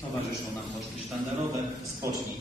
towarzyszą nam choćby sztandarowe. Spocznij.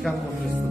Światło Chrystusa.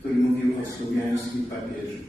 Który mówił o słowiańskim papieżu.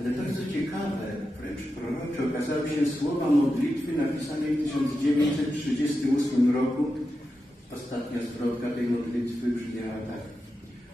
Ale bardzo ciekawe, wręcz prorocze, okazały się słowa modlitwy napisanej w 1938 roku. Ostatnia zwrotka tej modlitwy brzmiała tak.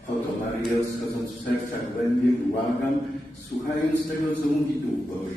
Oto Maryjo, schodząc w sercach głębie, błagam, słuchając tego, co mówi Duch Boży.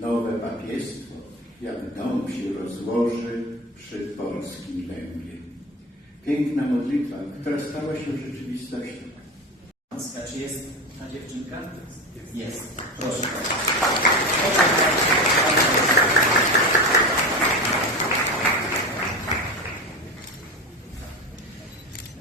Nowe papiestwo, jak dom się rozłoży przy polskim węglie. Piękna modlitwa, która stała się rzeczywistością. Czy jest ta dziewczynka? Jest. Proszę.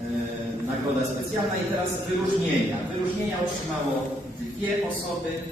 E, Nagroda specjalna i teraz wyróżnienia. Wyróżnienia otrzymało dwie osoby.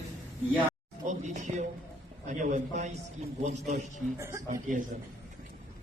Ja modlić się aniołem pańskim w łączności z papieżem.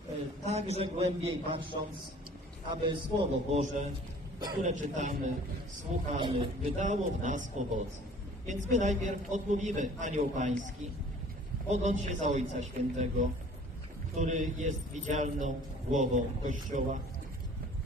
E, Także głębiej patrząc, aby Słowo Boże, które czytamy, słuchamy, wydało w nas owoce. Więc my najpierw odmówimy anioł pański, modląc się za Ojca Świętego, który jest widzialną głową Kościoła.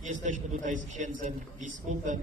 Jesteśmy tutaj z księdzem biskupem.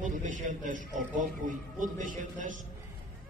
Módlmy się też o pokój, módlmy się też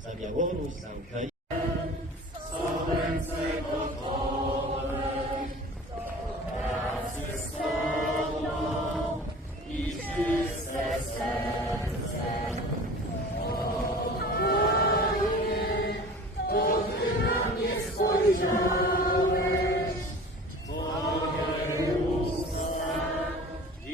za Białoruś, za Ukrainę.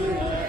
Hallelujah.